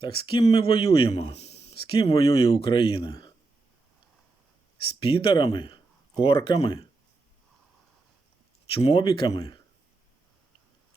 Так з ким ми воюємо? З ким воює Україна? З підарами, орками, чмобіками?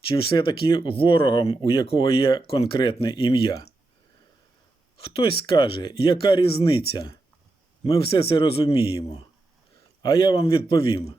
Чи все-таки ворогом, у якого є конкретне ім'я? Хтось скаже, яка різниця? Ми все це розуміємо. А я вам відповім,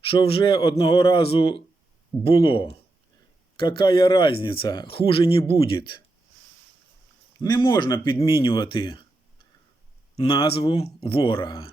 що вже одного разу було. Какая разниця? Хуже не будет. Не можна підмінювати назву ворога.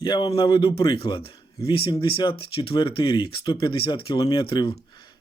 Я вам наведу приклад. 84 рік, 150 кілометрів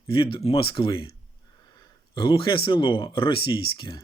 від Москви. Глухе село російське.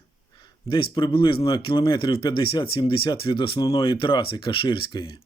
Десь приблизно кілометрів 50-70 від основної траси Каширської.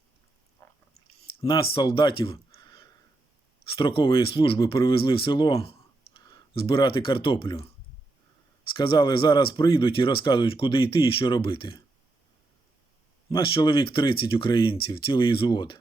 Нас, солдатів строкової служби, привезли в село збирати картоплю. Сказали, зараз прийдуть і розкажуть, куди йти і що робити. Нас чоловік 30 українців, цілий звод.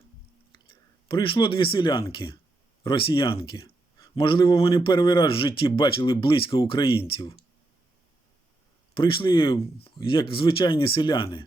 Прийшло дві селянки, росіянки. Можливо, вони перший раз в житті бачили близько українців. Прийшли як звичайні селяни,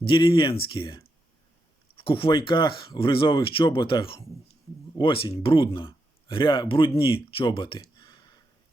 деревенські, в кухвайках, в ризових чоботах, осінь, брудно, брудні чоботи.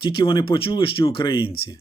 Тільки вони почули, що українці.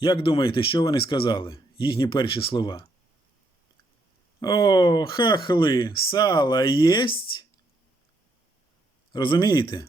Як думаєте, що вони сказали? Їхні перші слова? О, хахли, сало єсть? Розумієте?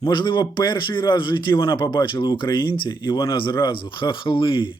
Можливо, перший раз в житті вона побачила українця, і вона зразу хахли,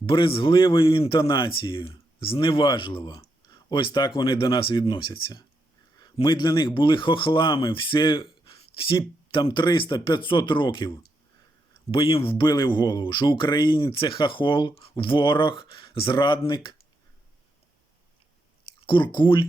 брезгливою інтонацією, зневажливо. Ось так вони до нас відносяться. Ми для них були хохлами всі, всі там 300-500 років, бо їм вбили в голову, що українець це хахол, ворог, зрадник, куркуль.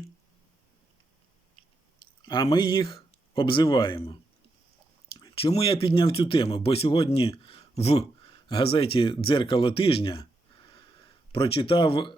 А ми їх обзиваємо. Чому я підняв цю тему? Бо сьогодні в газеті Дзеркало тижня прочитав е,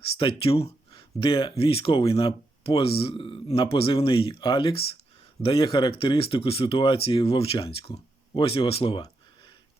статтю, де військовий на, поз... на позивний Алекс дає характеристику ситуації в Вовчанську. Ось його слова.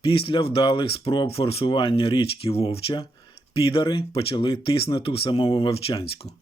Після вдалих спроб форсування річки Вовча підари почали тиснути в самому Вовчанську.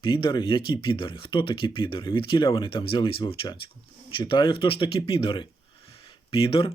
Підари? Які підари? Хто такі підари? Відкіля вони там взялись в Вовчанську? Читаю, хто ж такі підари? Підар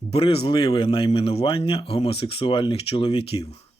брезливе найменування гомосексуальних чоловіків.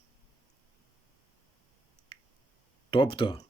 Тобто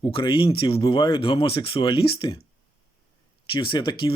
українці вбивають гомосексуалісти? Чи все-таки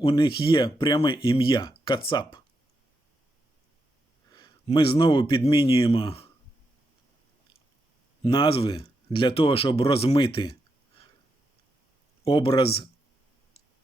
у них є пряме ім'я Кацап? Ми знову підмінюємо назви для того, щоб розмити образ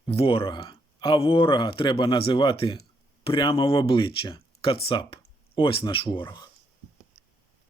ворога. А ворога треба називати прямо в обличчя Кацап. Ось наш ворог.